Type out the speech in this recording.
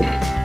Bye.